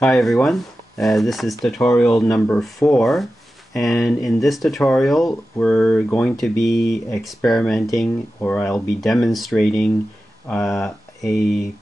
Hi everyone, uh, this is tutorial number four and in this tutorial we're going to be experimenting or I'll be demonstrating uh, a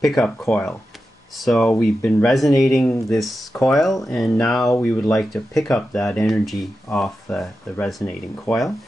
pickup coil. So we've been resonating this coil and now we would like to pick up that energy off uh, the resonating coil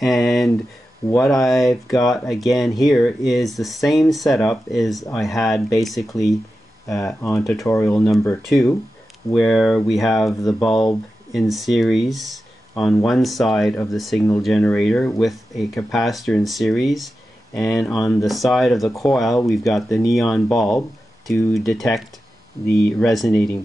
and what I've got again here is the same setup as I had basically uh, on tutorial number two where we have the bulb in series on one side of the signal generator with a capacitor in series and on the side of the coil we've got the neon bulb to detect the resonating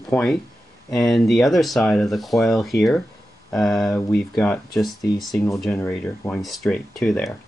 point and the other side of the coil here uh, we've got just the signal generator going straight to there.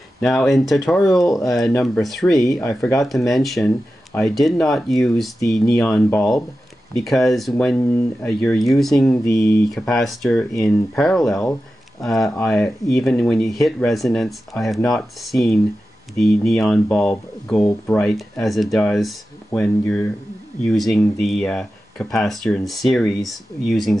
Now in tutorial uh, number three I forgot to mention I did not use the neon bulb because when uh, you're using the capacitor in parallel, uh, I even when you hit resonance, I have not seen the neon bulb go bright as it does when you're using the uh, capacitor in series using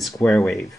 square wave.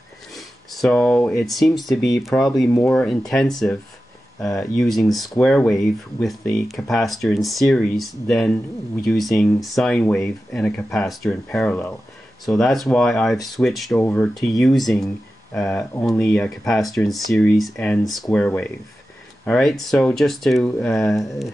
So it seems to be probably more intensive uh, using square wave with the capacitor in series than using sine wave and a capacitor in parallel. So that's why I've switched over to using uh, only a capacitor in series and square wave. Alright, so just to, uh,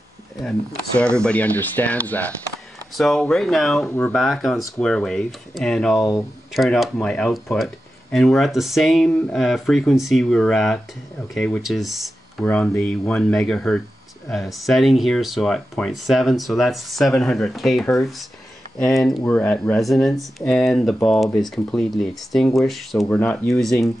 um, so everybody understands that. So right now we're back on square wave and I'll turn up my output and we're at the same uh, frequency we were at okay which is we're on the 1 megahertz uh, setting here so at 0.7 so that's 700 k hertz and we're at resonance and the bulb is completely extinguished so we're not using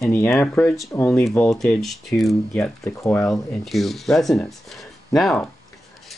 any amperage only voltage to get the coil into resonance. Now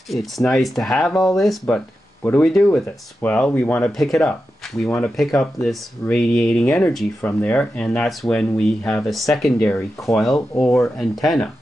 it's nice to have all this but what do we do with this? Well we want to pick it up. We want to pick up this radiating energy from there and that's when we have a secondary coil or antenna.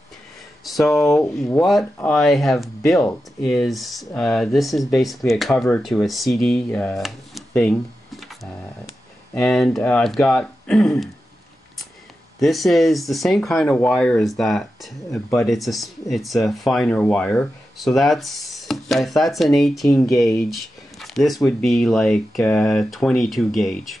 So what I have built is uh, this is basically a cover to a CD uh, thing uh, and uh, I've got this is the same kind of wire as that but it's a it's a finer wire. So that's if that's an 18 gauge this would be like uh, 22 gauge,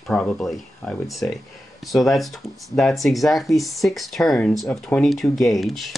probably, I would say. So that's that's exactly six turns of 22 gauge,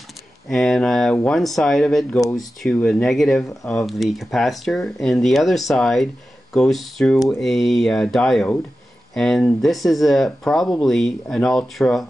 and uh, one side of it goes to a negative of the capacitor, and the other side goes through a uh, diode. And this is a probably an ultra.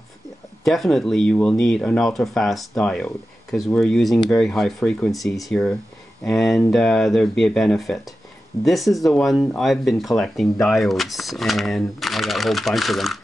Definitely, you will need an ultra fast diode because we're using very high frequencies here, and uh, there'd be a benefit. This is the one I've been collecting diodes and I got a whole bunch of them.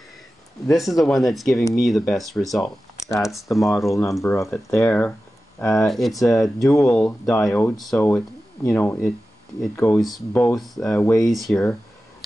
This is the one that's giving me the best result. That's the model number of it there. Uh, it's a dual diode so it you know it it goes both uh, ways here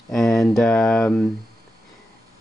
and um,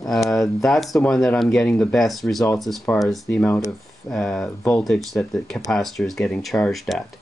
uh, that's the one that I'm getting the best results as far as the amount of uh, voltage that the capacitor is getting charged at.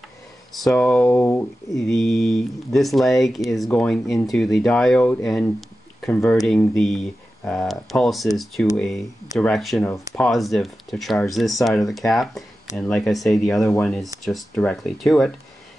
So the this leg is going into the diode and converting the uh, pulses to a direction of positive to charge this side of the cap. And like I say the other one is just directly to it.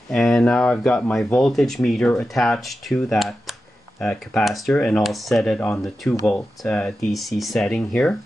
And now I've got my voltage meter attached to that uh, capacitor and I'll set it on the 2 volt uh, DC setting here.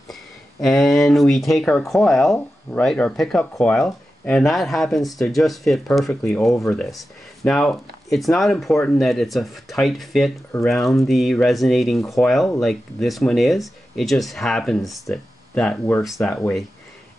And we take our coil right our pickup coil and that happens to just fit perfectly over this. Now, it's not important that it's a tight fit around the resonating coil like this one is. It just happens that that works that way.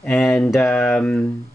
And um,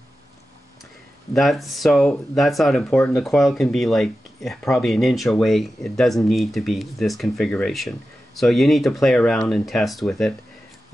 that's so that's not important. The coil can be like probably an inch away. It doesn't need to be this configuration. So you need to play around and test with it.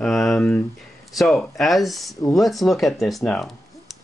Um, so as let's look at this now.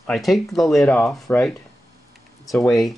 I take the lid off, right? It's away.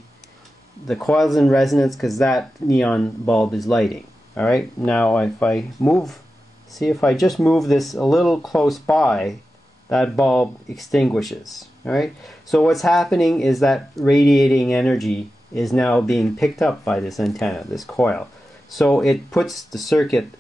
The coil's in resonance because that neon bulb is lighting. Alright, now if I move, see if I just move this a little close by, that bulb extinguishes. Alright, so what's happening is that radiating energy is now being picked up by this antenna, this coil. So it puts the circuit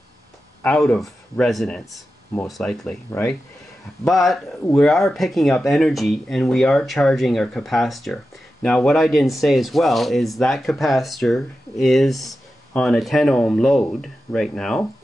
out of resonance, most likely, right? But we are picking up energy and we are charging our capacitor. Now what I didn't say as well is that capacitor is on a 10 ohm load right now.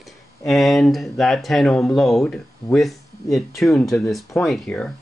And that 10 ohm load with it tuned to this point here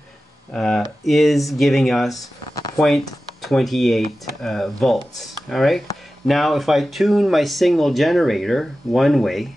uh, is giving us 0.28 uh, volts. All right? Now if I tune my signal generator one way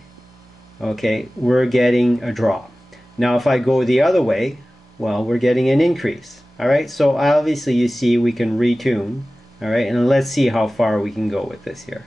okay we're getting a drop now if I go the other way well we're getting an increase. All right? So obviously you see we can retune. All right? And let's see how far we can go with this here.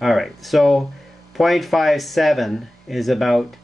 All right. So 0.57 is about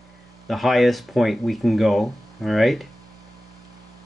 the highest point we can go. All right?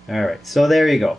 All right. So there you go.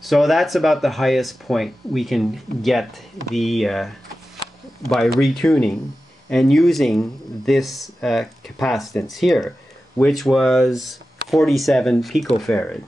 So that's about the highest point we can get the uh, by retuning and using this uh, capacitance here which was 47 picofarad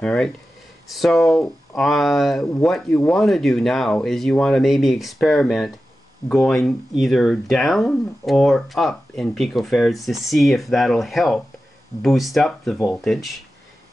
all right so uh, what you want to do now is you want to maybe experiment going either down or up in picofarads to see if that'll help boost up the voltage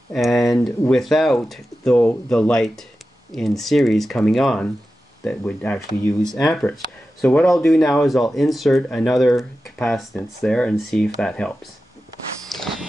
and without the, the light in series coming on that would actually use amperage. So what I'll do now is I'll insert another capacitance there and see if that helps.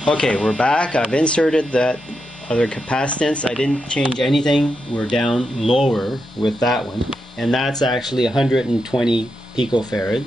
Okay, we're back. I've inserted that other capacitance. I didn't change anything. We're down lower with that one. And that's actually 120 picofarad.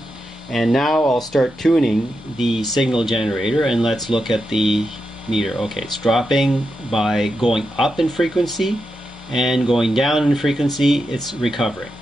And now I'll start tuning the signal generator and let's look at the meter. Okay it's dropping by going up in frequency and going down in frequency it's recovering.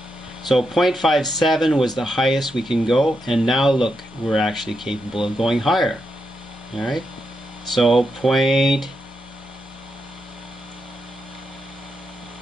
So 0.57 was the highest we can go. And now look we're actually capable of going higher. Alright so point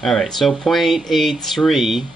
alright so 0.83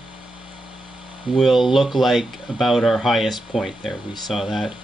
will look like about our highest point there. We saw that.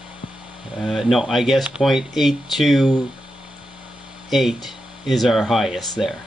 Uh, no, I guess 0.828 is our highest there.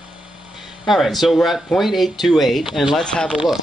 Alright, so we're at 0.828 and let's have a look.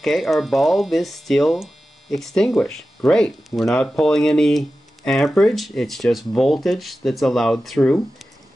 Okay, our bulb is still extinguished. Great. We're not pulling any amperage. It's just voltage that's allowed through.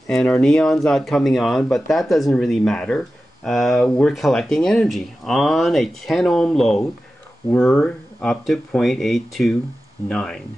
And our neon's not coming on, but that doesn't really matter uh, we're collecting energy. On a 10 ohm load, we're up to 0.829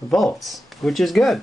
volts, which is good.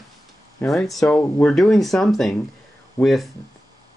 All right, so we're doing something with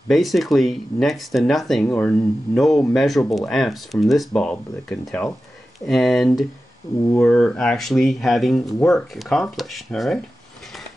basically next to nothing or no measurable amps from this bulb that can tell, and we're actually having work accomplished. All right.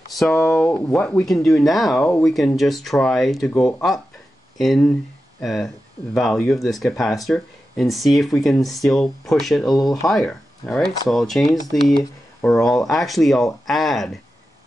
So what we can do now, we can just try to go up in uh, value of this capacitor and see if we can still push it a little higher. Alright, so I'll change the, or I'll actually I'll add,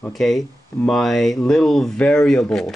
okay, my little variable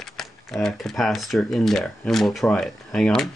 uh, capacitor in there and we'll try it. Hang on.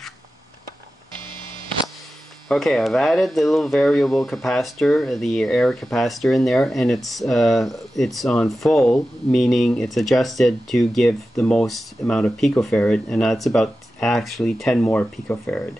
Okay, I've added the little variable capacitor, the air capacitor in there, and it's uh, it's on full, meaning it's adjusted to give the most amount of picofarad, and that's about actually 10 more picofarad,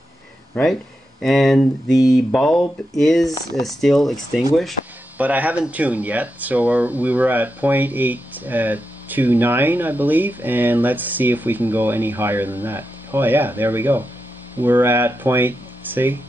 right? And the bulb is uh, still extinguished, but I haven't tuned yet, so we were at 0.829, uh, I believe, and let's see if we can go any higher than that. Oh yeah, there we go. We're at point, see?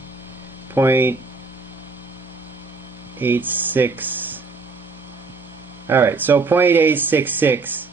0.86 alright so 0.866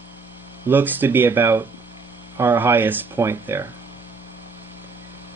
looks to be about our highest point there.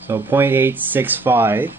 So 0.865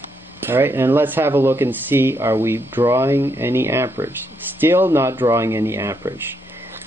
alright and let's have a look and see are we drawing any amperage? Still not drawing any amperage.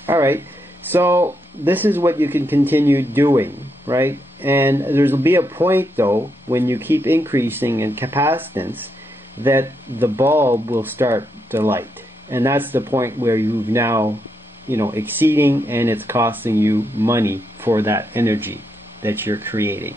Alright so this is what you can continue doing right and there'll be a point though when you keep increasing in capacitance that the bulb will start to light. And that's the point where you've now, you know, exceeding and it's costing you money for that energy that you're creating.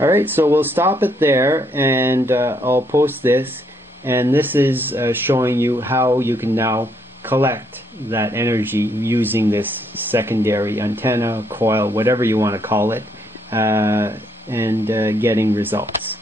Alright, so we'll stop it there and uh, I'll post this and this is uh, showing you how you can now collect that energy using this secondary antenna, coil, whatever you want to call it and uh, getting results.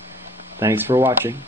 Thanks for watching.